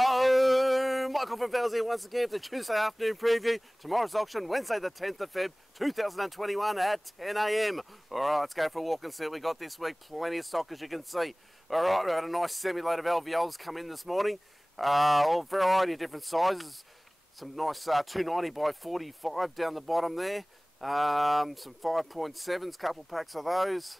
Oh, Michael from Fowles here once again for the Tuesday afternoon preview. Tomorrow's auction, Wednesday the 10th of Feb 2021 at 10am. Alright, let's go for a walk and see what we got this week. Plenty of stock as you can see. Alright, we've had a nice semi-load of LVLs come in this morning. Uh, all variety of different sizes. Some nice uh, 290 by 45 down the bottom there. Um, some 5.7s, couple packs of those.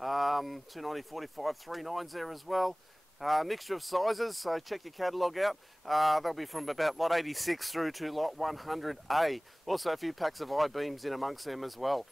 Um, 290, 45, 39s there as well. Uh, mixture of sizes, so check your catalogue out. Uh, they'll be from about lot 86 through to lot 100A. Also a few packs of I-beams in amongst them as well,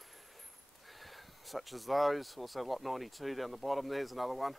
such as those. Also lot 92 down the bottom, there's another one.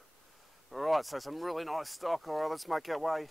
Alright, so some really nice stock. Alright, let's make our way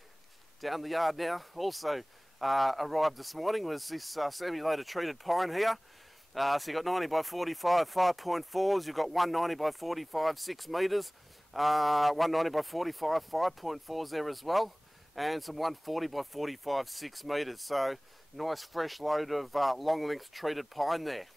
down the yard now. Also uh, arrived this morning was this uh, semi-loaded treated pine here. Uh, so you've got 90 by 45 5.4s, you've got 190 by 45 6 metres, uh, 190 by 45 5.4s there as well, and some 140 by 45 6 metres. So nice fresh load of uh, long length treated pine there.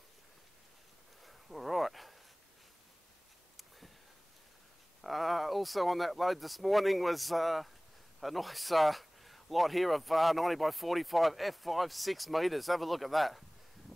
Alright. Uh, also on that load this morning was uh, a nice uh, lot here of 90 by 45 F5 6 metres. Have a look at that.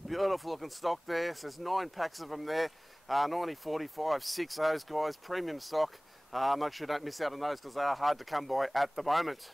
Beautiful looking stock there. So there's nine packs of them there. Uh, 90, 45, six those guys, premium stock. Uh, make sure you don't miss out on those because they are hard to come by at the moment.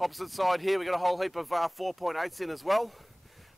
Opposite side here, we've got a whole heap of uh, 4.8s in as well.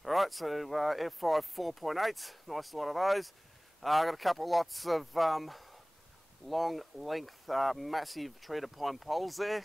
All right, so uh, F5 4.8s, nice lot of those. I've uh, got a couple lots of um, long length, uh, massive treated pine poles there.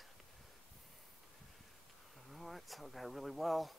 All right, so they'll go really well.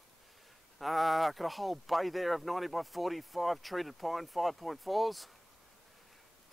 Uh, got a whole bay there of 90 by 45 treated pine 5.4s.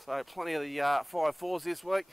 So plenty of the uh, 5.4s this week.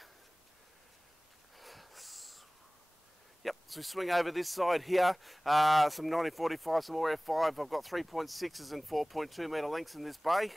Yep, so we swing over this side here, uh, some 1945, some more F5. I've got 3.6s and 4.2 metre lengths in this bay.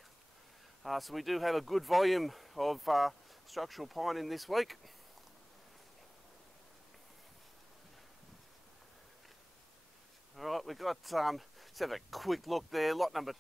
Uh, so we do have a good volume of uh, structural pine in this week. All right, we've got, um, let's have a quick look there. Lot number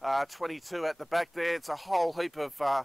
uh, 22 at the back there. It's a whole heap of uh,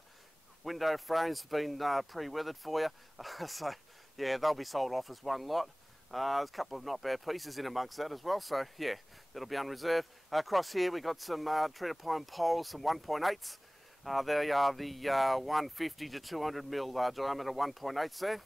window frames been uh, pre-weathered for you. so, yeah, they'll be sold off as one lot. Uh, there's a couple of not bad pieces in amongst that as well, so yeah, that'll be unreserved. across here we've got some uh, treated pine poles, some 1.8s. Uh, they are the uh, 150 to 200 mil diameter 1.8s there.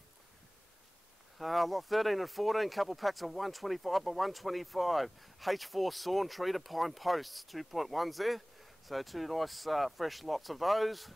Uh, lot 13 and 14, couple packs of 125 by 125. H4 sawn treated pine posts, 2.1s there. So two nice uh, fresh lots of those.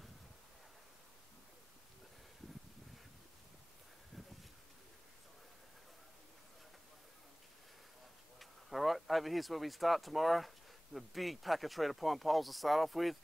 All right, over here's where we start tomorrow. The big pack of treated pine poles to start off with.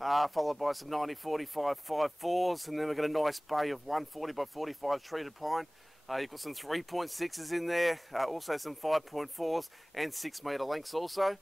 Uh, followed by some 90 45 5 4s and then we've got a nice bay of 140 by 45 treated pine uh, you've got some 3.6s in there, uh, also some 5.4s and 6 metre lengths also.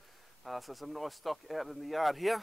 Uh, so some nice stock out in the yard here.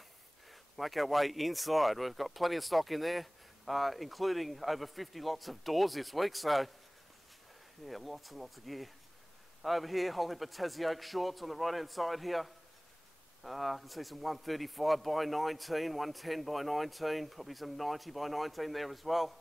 Make our way inside. We've got plenty of stock in there, uh, including over 50 lots of doors this week. So yeah, lots and lots of gear. Over here, whole heap of Tassie Oak shorts on the right hand side here. Uh, I can see some 135 by 19, 110 by 19, probably some 90 by 19 there as well.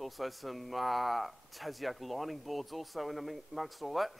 Also some uh, Tassie Oak lining boards also in amongst all that.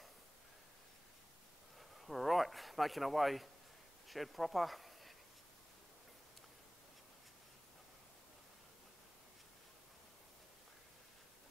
All right, making our way shed proper.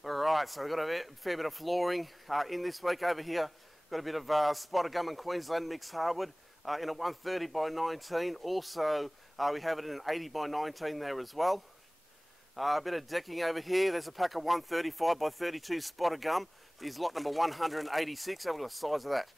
All right, so we've got a fair bit of flooring uh, in this week over here. Got a bit of uh, spotted gum and Queensland mixed hardwood uh, in a 130 by 19. Also, uh, we have it in an 80 by 19 there as well. Uh, a bit of decking over here. There's a pack of 135 by 32 spotted gum. Is lot number 186. Have a look at the size of that.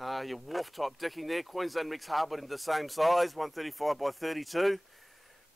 Uh, your wharf type decking there. Queensland Mix hardwood in the same size, 135 by 32.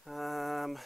Um,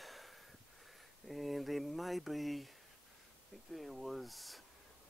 and there may be, I think there was,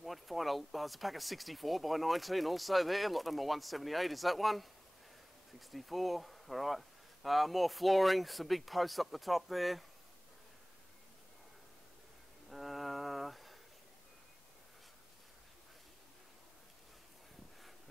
might find a, oh, a pack of 64 by 19 also there. Lot number 178 is that one. 64, all right. Uh, more flooring, some big posts up the top there. Uh,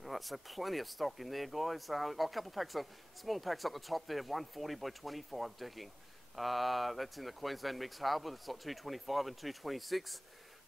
Right, so plenty of stock in there, guys. Uh, a couple packs of small packs up the top there, 140 by 25 decking. Uh, that's in the Queensland mixed hardwood. It's like 225 and 226.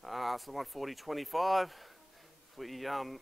Uh, so 140, 25. If we um,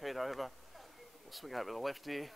head over. We'll swing over the left here.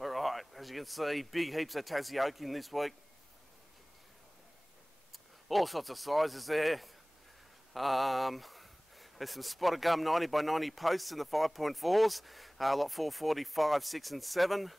All right, as you can see, big heaps of Tassie oak in this week. All sorts of sizes there. Um, there's some spotted gum 90 by 90 posts in the 5.4s, uh, lot 445, 6 and 7.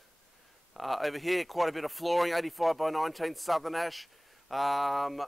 Uh, over here, quite a bit of flooring, 85 by 19 Southern Ash. Um,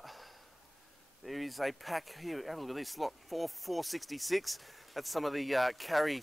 there is a pack here, have a look at this, lot 4, 466. That's some of the uh, Karri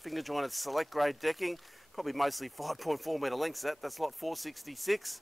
finger jointed select grade decking, probably mostly 5.4 metre lengths that, that's lot 466.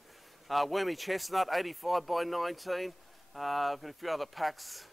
Uh, Wormy Chestnut, 85 by 19. Uh, I've got a few other packs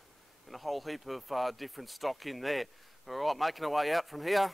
and a whole heap of uh, different stock in there. All right, making our way out from here.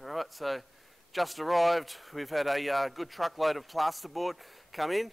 All right, so just arrived. We've had a uh, good truckload of plasterboard come in.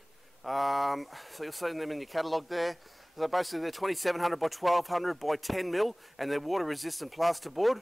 Um, so you'll see them in your catalogue there. So basically they're 2700 by 1200 by 10 mil and they're water resistant plasterboard.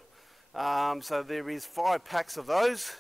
Um, so there is five packs of those.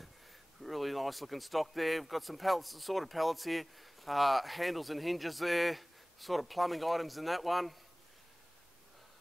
Really nice looking stock there. We've got some pallets, sorted pallets here, uh, handles and hinges there, sort of plumbing items in that one.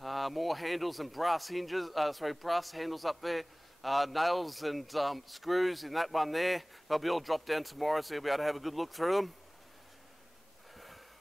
Uh, more handles and brass hinges, uh, sorry, brass handles up there. Uh, nails and um, screws in that one there. They'll be all dropped down tomorrow, so you'll be able to have a good look through them.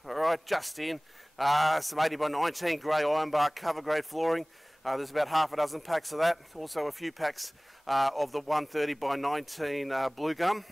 All right, just in. Uh, some 80 by 19 grey ironbark cover grade flooring. Uh, there's about half a dozen packs of that. Also a few packs of the 130 by 19 uh, blue gum.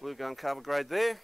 Blue gum cover grade there.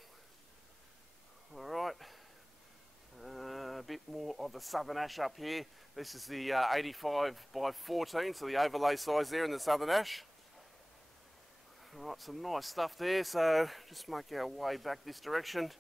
All right. Uh, a bit more of the southern ash up here. This is the uh, 85 by 14, so the overlay size there in the southern ash. All right, some nice stuff there. So just make our way back this direction.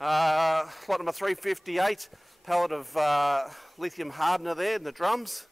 Uh, lot number 358, pallet of uh, lithium hardener there in the drums.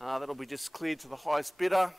Uh, that'll be just cleared to the highest bidder.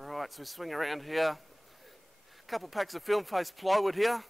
Alright, so we swing around here. A couple of packs of film face plywood here.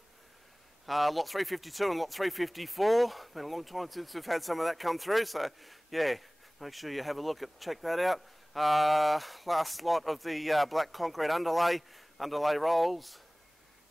Uh, lot 352 and lot 354. Been a long time since we've had some of that come through, so yeah, make sure you have a look at check that out. Uh, last lot of the uh, black concrete underlay underlay rolls.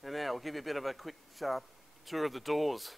And now we'll give you a bit of a quick uh, tour of the doors.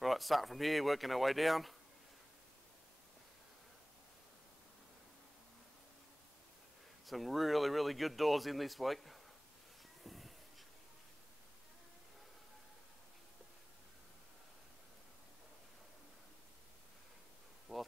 Right, start from here, working our way down. Some really, really good doors in this week.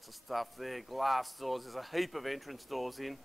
Lots of stuff there, glass doors, there's a heap of entrance doors in.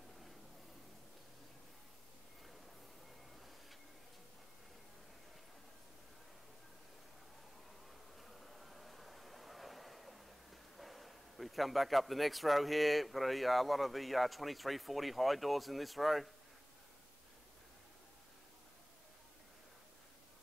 We come back up the next row here. We've got a, a uh, lot of the uh, 2340 high doors in this row.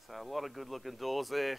So a lot of good looking doors there.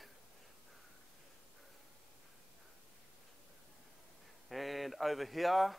And over here,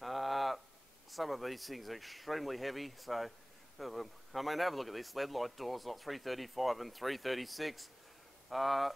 uh, some of these things are extremely heavy. So, I mean, have a look at this lead light doors, like 335 and 336. Uh,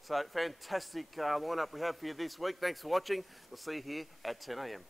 so fantastic uh, lineup we have for you this week. Thanks for watching. We'll see you here at 10 a.m.